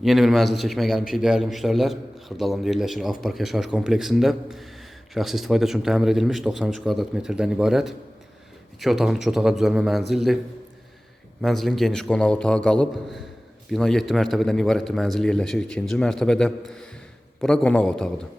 Yeni bir mənzil çəkməyə gəlmişik dəyərli müştərilər. Xırdalanda yerləşir Avpark yaşayış kompleksində. Şəxsi istifadə üçün təmir edilmiş 93 kvadrat metrdən ibarət. 2 otaqlı 3 otağa düzəlmə mənzildir. Mənzilin geniş qonaq otağı qalıb. Bina 7 mərtəbədən ibarətdir. Mənzil yerləşir 2-ci mərtəbədə. Bura qonaq otağıdır.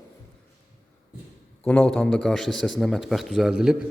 Qonaq otağının qarşı hissəsində mətbəx düzəldilib.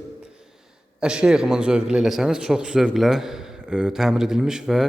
Əşya yığımını zövqlə eləsəniz, çox zövqlə e, təmir edilmiş və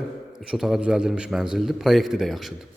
3 otağa düzəldilmiş mənzildir. Proyekti də yaxşıdır.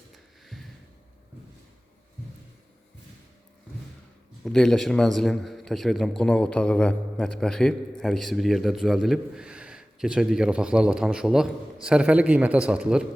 Burada yerləşir mənzilin, təkrar edirəm, qonaq otağı və mətbəxi. Hər ikisi bir yerdə düzəldilib. Keçək digər otaqlarla tanış olaq. Sərfəli qiymətə satılır.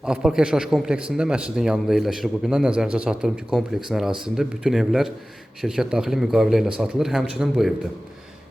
Avpark yaşayış kompleksində məscidin yanında yerləşir bu bina. Nəzərinizə çatdırım ki, kompleksin ərazisində bütün evlər şirkət daxili müqavilə ilə satılır, həmçinin bu evdə.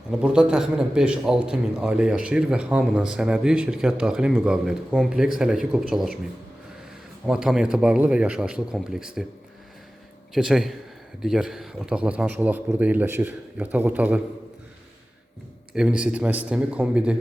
Yəni burada təxminən 5-6 min ailə yaşayır və hamının sənədi şirkət daxili müqavilədir. Kompleks hələ ki qopçalaşmayıb. Amma tam etibarlı və yaşayışlı kompleksdir. Keçək digər otaqla tanış olaq. Burada yerləşir yataq otağı, evin isitmə sistemi kombidir.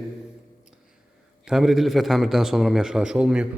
Təmir edilib və təmirdən sonra yaşayış olmayıb.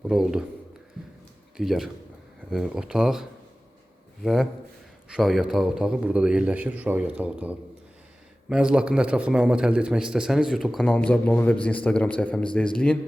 Bura oldu. Digər e, otaq və uşaq yataq otağı. Burada da yerləşir uşaq yataq otağı. Mənzil haqqında ətraflı məlumat əldə etmək istəsəniz, YouTube kanalımıza abunə olun və bizi Instagram səhifəmizdə izləyin.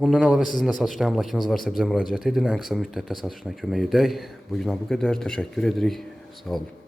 Bundan əlavə sizin də satışda əmlakınız varsa bizə müraciət edin. Ən qısa müddətdə satışına kömək edək. Bu günə bu qədər. Təşəkkür edirik. Sağ olun.